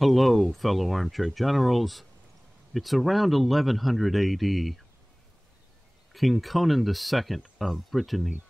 Hello, fellow armchair generals. It's around 1100 AD. King Conan II of Brittany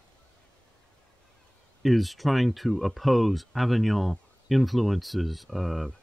is trying to oppose Angevin influences of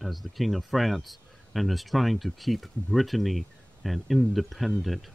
as the King of France and is trying to keep Brittany an independent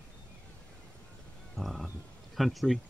um, country.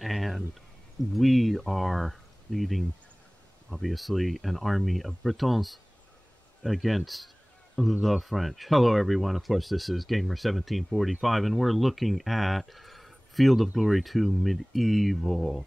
And we are leading, obviously, an army of Bretons against the French. Hello, everyone. Of course, this is Gamer1745, and we're looking at Field of Glory 2 Medieval.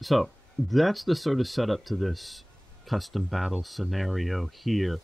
So, that's the sort of setup to this custom battle scenario here.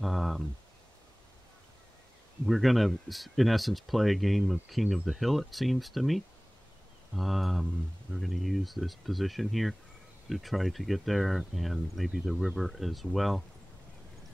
Um, we're going to, in essence, play a game of King of the Hill, it seems to me. Um, we're going to use this position here to try to get there, and maybe the river as well.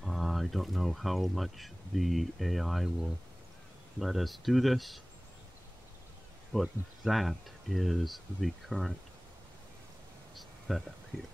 Uh, I don't know how much the AI will let us do this, but that is the current setup here.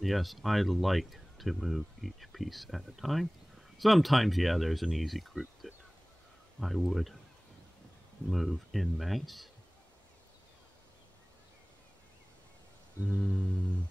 Yes, I like to move each piece at a time. Sometimes, yeah, there's an easy group that I would move in mass. Mm.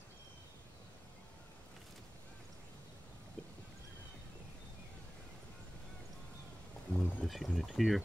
Move this unit here,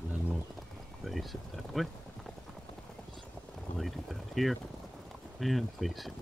and then we'll face it that way. So we'll do that here, and face it.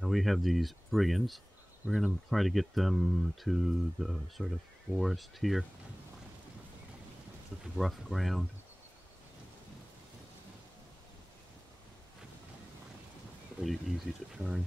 Now we have these brigands. We're going to try to get them to the sort of forest here. To the rough ground. Pretty easy to turn.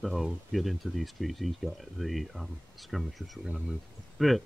So get into these trees. These guys, the um, skirmishers, we're going to move a bit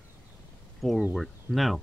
forward. Now,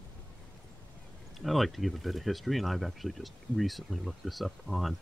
I like to give a bit of history, and I've actually just recently looked this up on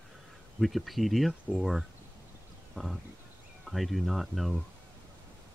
Wikipedia for, um, I do not know,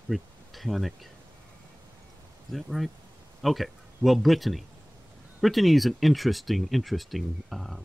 Britannic. Is that right? Okay. Well, Brittany. Brittany is an interesting, interesting uh,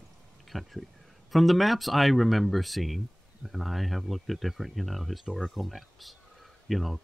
country. From the maps I remember seeing, and I have looked at different, you know, historical maps, you know,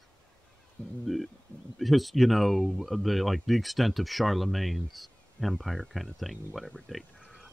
his, you know, the like the extent of Charlemagne's empire kind of thing, whatever date.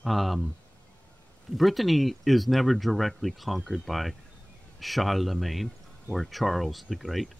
Um, Brittany is never directly conquered by Charlemagne or Charles the Great.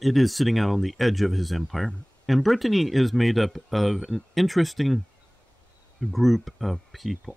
It is sitting out on the edge of his empire. And Brittany is made up of an interesting group of people.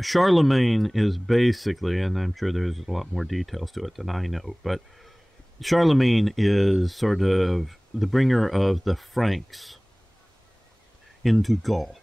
Charlemagne is basically, and I'm sure there's a lot more details to it than I know, but Charlemagne is sort of the bringer of the Franks into Gaul,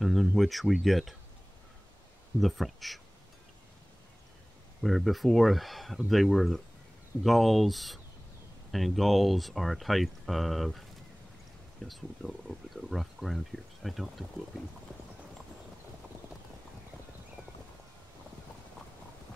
and in which we get the French. Where before they were Gauls, and Gauls are a type of, I guess we'll go over the rough ground here. I don't think we'll be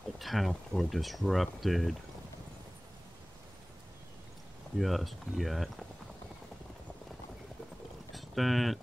attacked or disrupted just yet. Extent.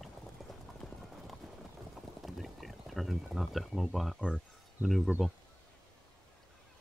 They can't not that mobile or maneuverable.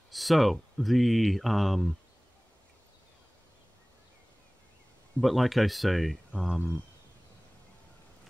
So, the, um, but like I say, um,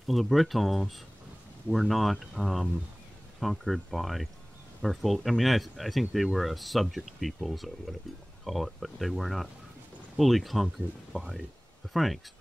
the Britons were not, um, conquered by, or full, I mean, I, th I think they were a subject peoples or whatever you want to call it, but they were not fully conquered by the Franks.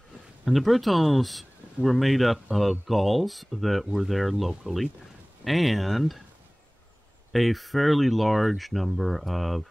And the Britons were made up of Gauls that were there locally and a fairly large number of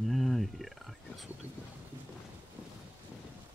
yeah, yeah, I guess we'll do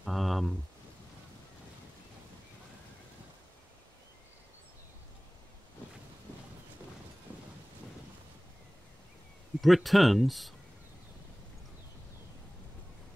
that. Um, Britons,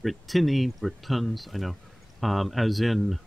Brittany, Britons, I know, um, as in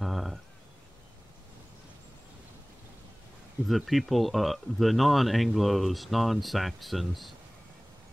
uh, the people, uh, the non-Anglos, non-Saxons,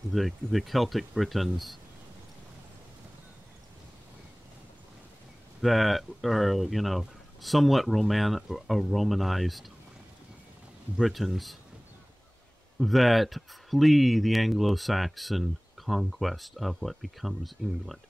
the the Celtic Britons that are you know somewhat roman uh, romanized Britons that flee the Anglo-Saxon conquest of what becomes England.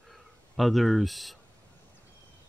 Others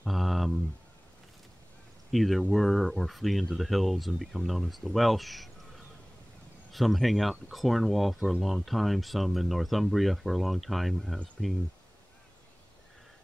um, either were or flee into the hills and become known as the Welsh. Some hang out in Cornwall for a long time, some in Northumbria for a long time as being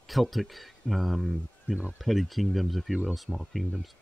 Celtic, um, you know, petty kingdoms, if you will, small kingdoms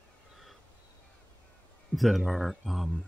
that are um,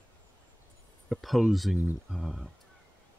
opposing uh,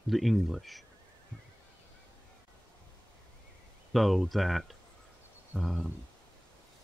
the English. So that um,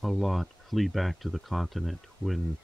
a lot flee back to the continent when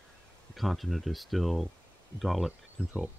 the continent is still Gallic control.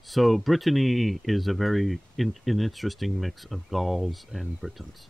So Brittany is a very in, an interesting mix of Gauls and Britons,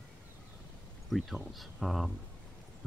Britons, um,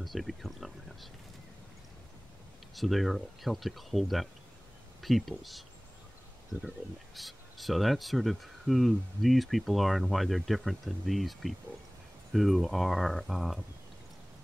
as they become known as. So they are Celtic holdout peoples that are a mix. So that's sort of who these people are and why they're different than these people, who are uh,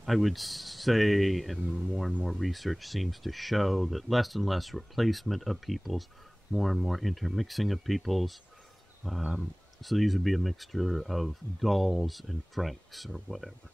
I would say, and more and more research seems to show that less and less replacement of peoples, more and more intermixing of peoples. Um, so these would be a mixture of Gauls and Franks or whatever.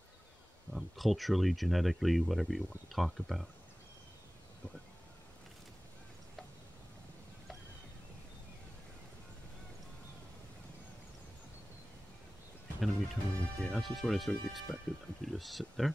Um, culturally, genetically, whatever you want to talk about. But enemy turning, yeah, this is what I sort of expected them to just sit there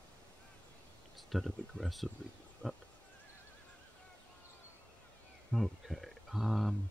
instead of aggressively move up. Okay, um,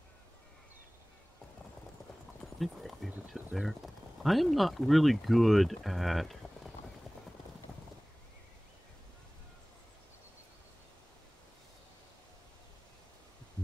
I think we're maybe to there. I am not really good at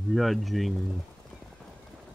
judging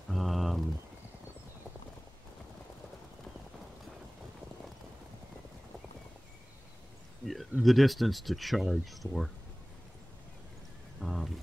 um, the distance to charge for um,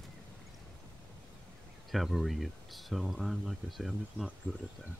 cavalry units. So I'm like I say, I'm just not good at that.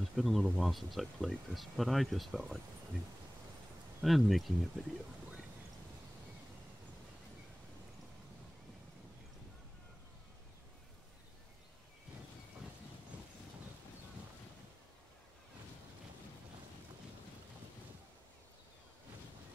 It's been a little while since I played this, but I just felt like playing and making a video.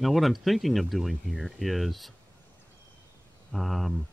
Now what I'm thinking of doing here is um,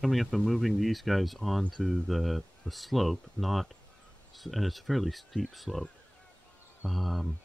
coming up and moving these guys onto the, the slope, not, and it's a fairly steep slope. Um,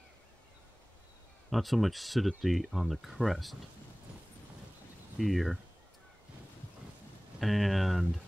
not so much sit at the on the crest here and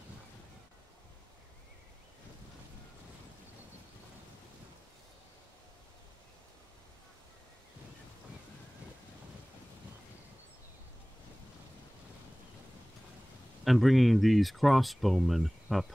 and bringing these crossbowmen up.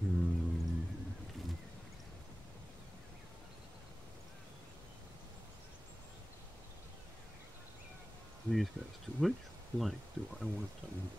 Hmm. These guys to which flank do I want to move?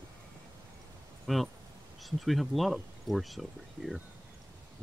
Well, since we have a lot of force over here,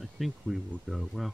I think we will go, well,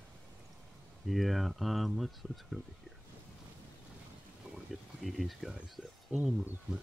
yeah, um, let's, let's go to here. I want to get these guys their full movement.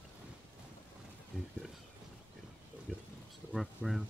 These guys. Okay, so get the rough ground.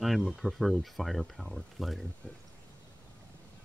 I'm a preferred firepower player, but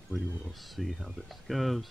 we will see how this goes.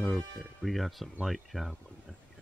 Okay, we got some light javelin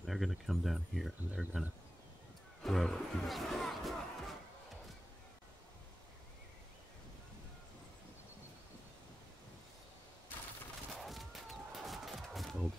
they're going to come down here and they're going to these guys. Hold.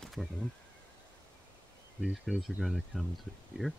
These guys are going to come to here.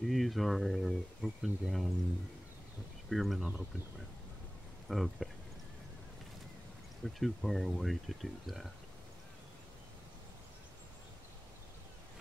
These are open ground, spearmen on open ground. Okay. We're too far away to do that.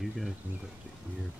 You guys move up to here.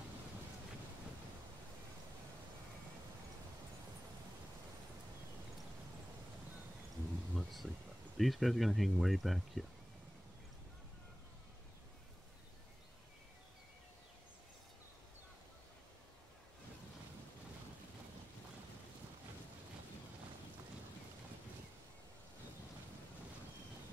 Let's see. These guys are gonna hang way back here.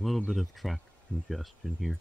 A little bit of track congestion here.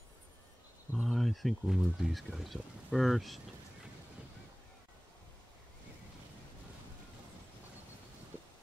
I think we'll move these guys up first.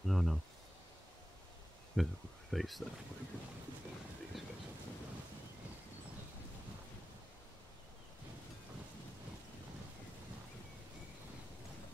No, no. Face that way.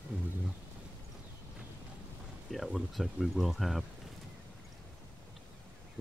There we go. Yeah, well, it looks like we will have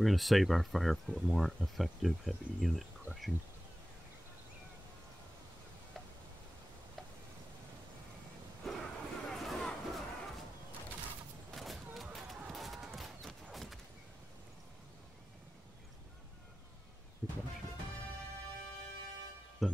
we're going to save our fire for more effective heavy unit crushing.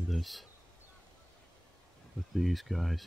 This with these guys.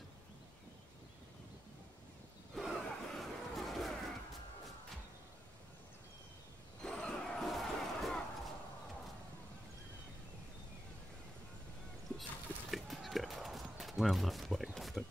This could take these guys out. Well, not quite, but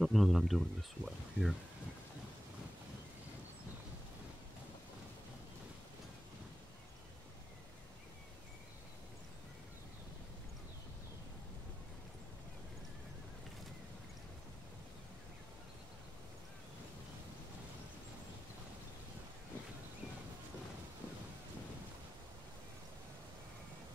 don't know that I'm doing this well here.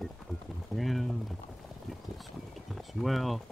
Get open ground. This as well.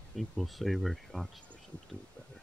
I think we'll save our shots for something better.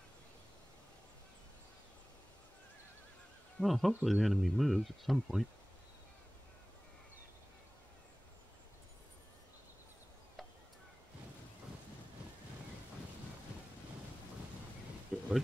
Well, hopefully the enemy moves at some point. Good.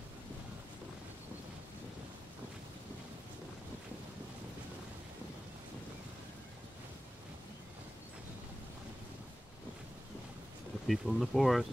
The people in the forest.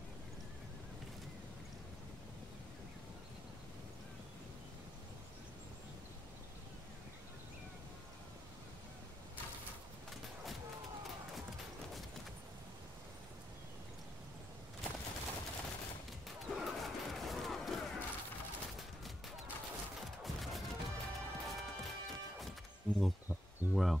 Oh,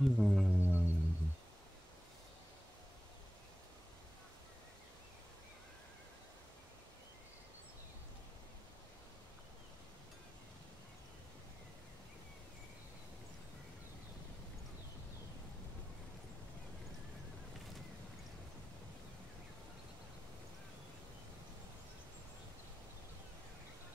嗯。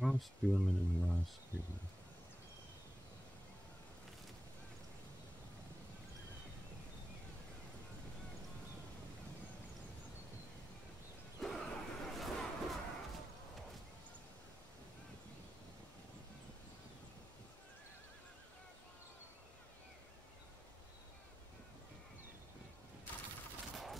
Spearman and Ross Spearman.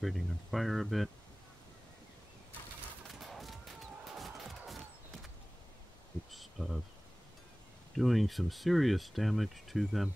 Concentrating on fire a bit. Oops, uh, doing some serious damage to them.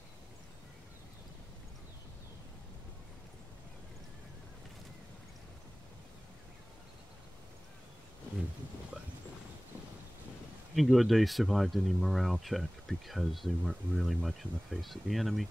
And good they survived any morale check because they weren't really much in the face of the enemy.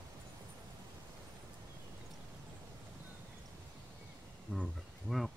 Well.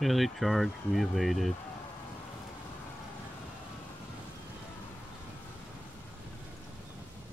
They charged, we evaded.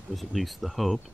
Was at least the hope.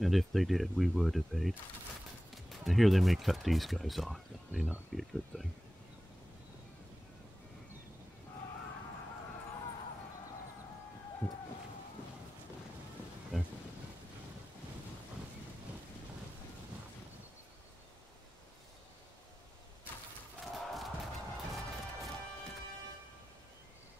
And if they did, we would evade. And here they may cut these guys off. That may not be a good thing. Okay.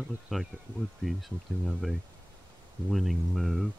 That looks like it would be something of a winning move.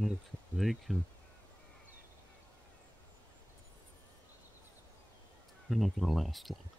Okay, they can. They're not going to last long.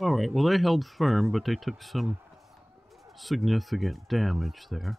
All right, well, they held firm, but they took some significant damage there.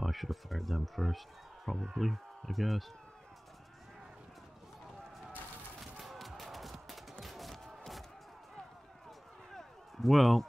Oh, I should have fired them first, probably, I guess. Well,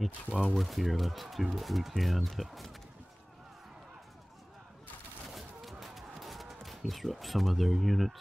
it's while we're here, let's do what we can to disrupt some of their units.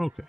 Okay.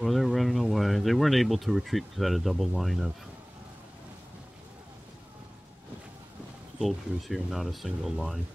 Well, they're running away. They weren't able to retreat because I had a double line of soldiers here, not a single line.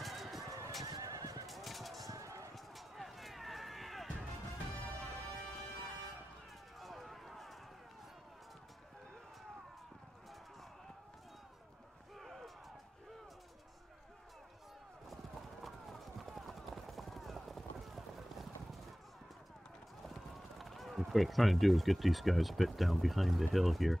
What I'm trying to do is get these guys a bit down behind the hill here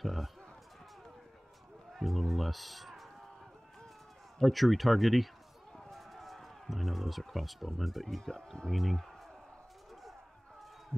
to be a little less archery targety. I know those are crossbowmen, but you got the meaning.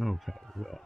Okay, well.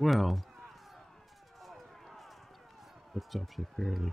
Well, that's actually fairly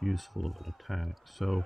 useful of an attack. So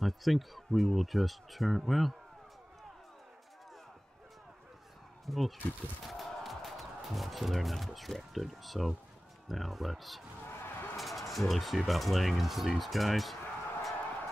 I think we will just turn, well, we'll shoot them. Oh, so they're now disrupted. So now let's really see about laying into these guys.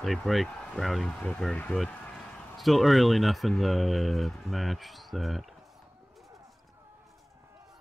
They break, routing, feel very good. Still early enough in the match that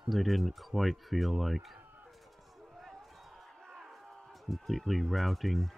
they didn't quite feel like completely routing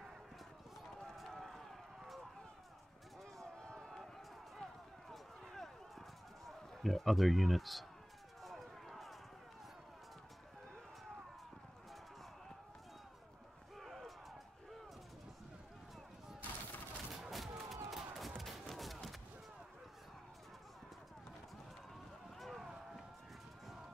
other units.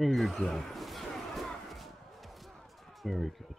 Very job. Very good.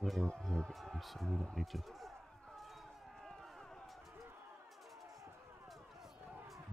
They're, they're so we don't need to.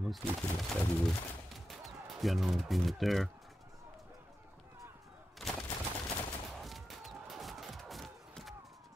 Let's can steady with general unit there.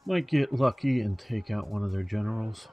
Might get lucky and take out one of their generals.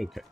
Okay.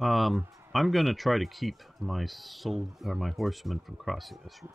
Um, I'm going to try to keep my soul or my horsemen from crossing this river.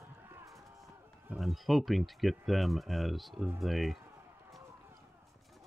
And I'm hoping to get them as they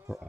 cross.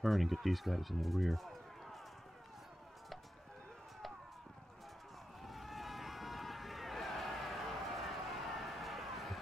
Turn and get these guys in the rear.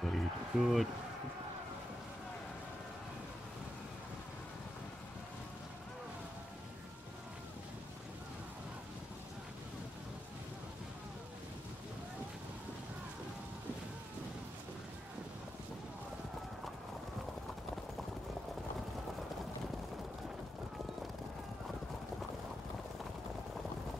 Very good.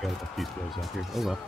forgot about these guys out here. Oh well.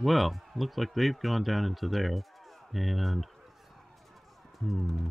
Well, looks like they've gone down into there, and hmm.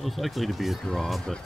Most likely to be a draw, but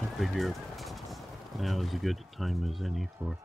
I figure now is a good time as any for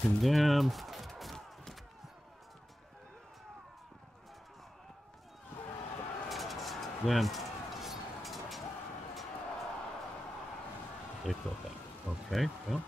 Condemn. Them. They killed that. Okay, well.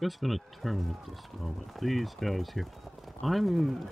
Just going to turn at this moment. These guys here. I'm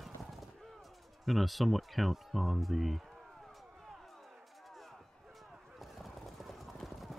going to somewhat count on the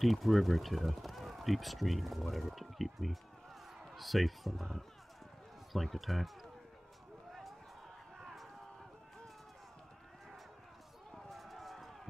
deep river to deep stream or whatever to keep me safe from a flank attack.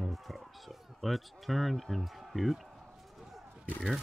Okay, so let's turn and shoot here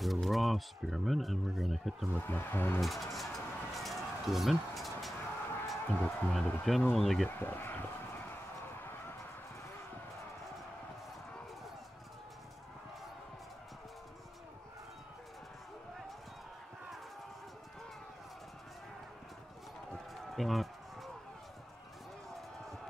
the raw spearmen, and we're going to hit them with my armored spearmen under command of a general, and they get. Got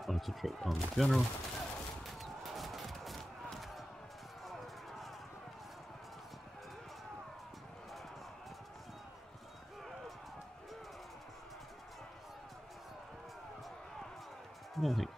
concentrate on the general.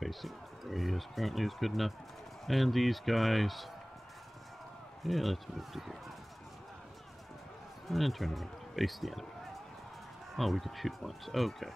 Where he is currently is good enough. And these guys... Yeah, let's move to here. And turn around. Face the enemy. Oh, we can shoot once. Okay.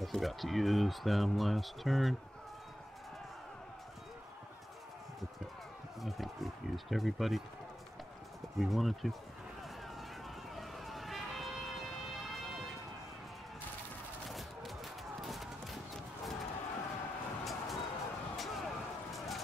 I forgot to use them last turn. Okay. I think we've used everybody that we wanted to.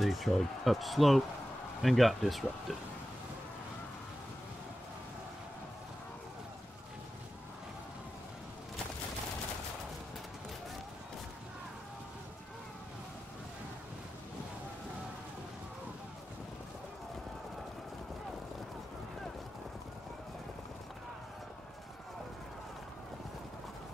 They charged up slope and got disrupted.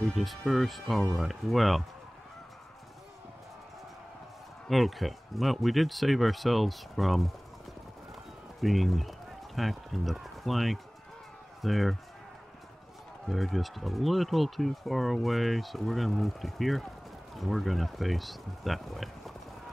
We disperse. Alright, well. Okay. Well, we did save ourselves from being attacked in the flank there. They're just a little too far away, so we're going to move to here, and we're going to face that way.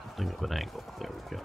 Something of an angle. There we go.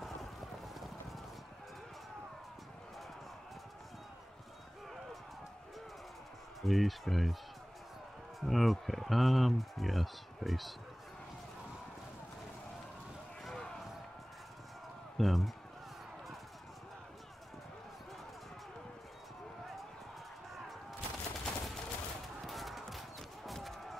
These guys Okay, um, yes, face. Them.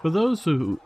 For those who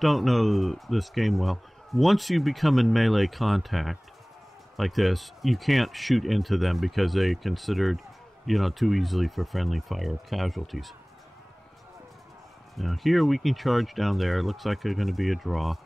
don't know this game well, once you become in melee contact like this, you can't shoot into them because they are considered, you know, too easily for friendly fire casualties. Now here we can charge down there. It looks like they're going to be a draw.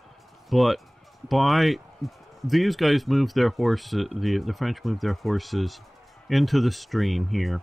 But by these guys move their horses, the, the French move their horses into the stream here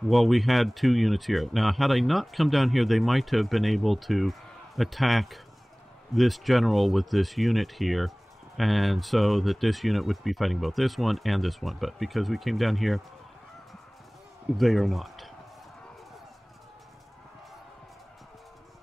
while we had two units here. Now, had I not come down here, they might have been able to attack this general with this unit here. And so that this unit would be fighting both this one and this one. But because we came down here, they are not.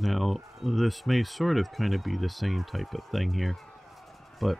Now, this may sort of kind of be the same type of thing here, but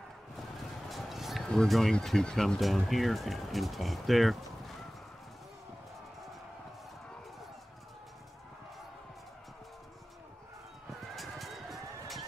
we're going to come down here and impact there.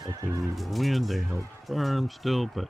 Likely we will win. They held firm still, but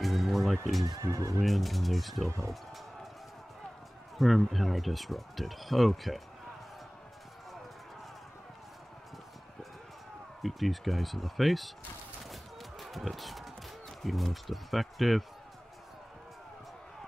even more likely we will win, and they still held firm and are disrupted. Okay. These guys in the face. That's the most effective.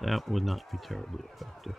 That would not be terribly effective.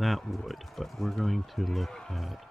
That would, but we're going to look at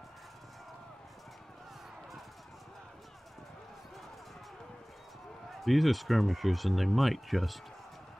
These are skirmishers and they might just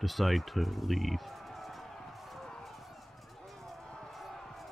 decide to leave.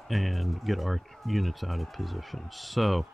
And get our units out of position. So,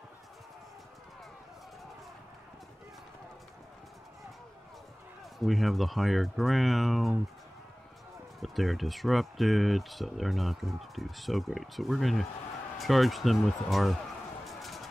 we have the higher ground, but they're disrupted, so they're not going to do so great. So we're going to charge them with our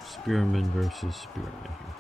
spearmen versus spearmen here.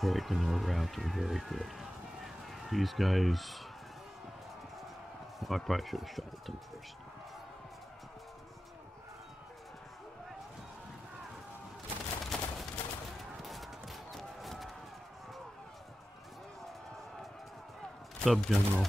breaking and we're routing very good. These guys... I probably should have shot at them first. Sub-General.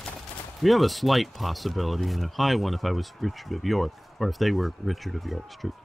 We have a slight possibility, and a high one if I was Richard of York, or if they were Richard of York's troops,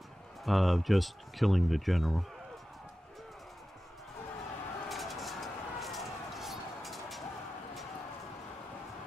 of just killing the General.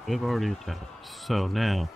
We've already attacked. So now...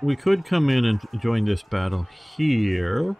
We could come in and join this battle here.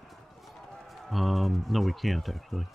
Um, no, we can't, actually.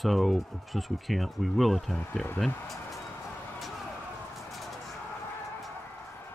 So, since we can't, we will attack there, then.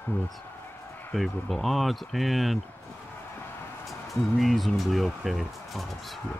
With favorable odds and reasonably okay odds here.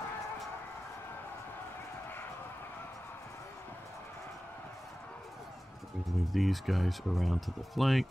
move these guys around to the flank.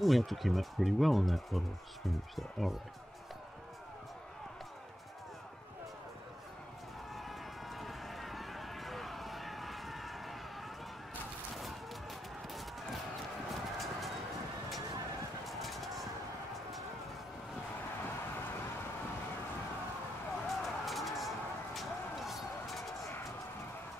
we actually came up pretty well in that little skirmish there. Alright. They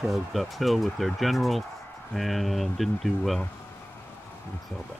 charged uphill with their general and didn't do well. And fell back.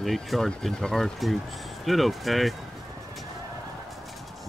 They charged into our troops. Did okay.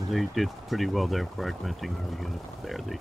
They did pretty well there, fragmenting our unit there. The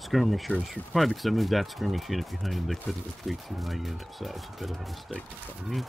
skirmishers, probably because I moved that skirmish unit behind them, they couldn't retreat through my unit, so that was a bit of a mistake by me.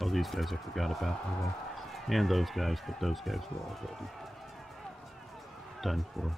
Oh, these guys I forgot about. And those guys, but those guys were already done for.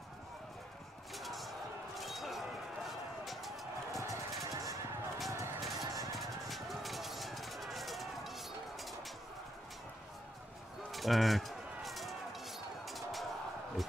Back.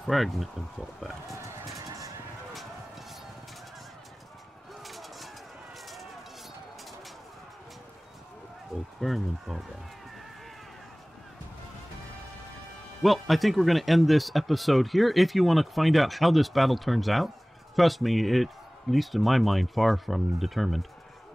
Fragment and fall back. Both firm and fall back. Well, I think we're going to end this episode here. If you want to find out how this battle turns out, trust me, it, at least in my mind, far from determined.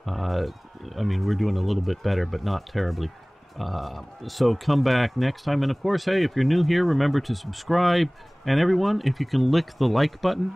Uh, I mean, we're doing a little bit better, but not terribly. Uh, so come back next time. And of course, hey, if you're new here, remember to subscribe. And everyone, if you can lick the like button,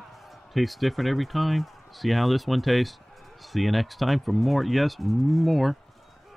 tastes different every time. See how this one tastes. See you next time for more, yes, more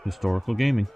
historical gaming.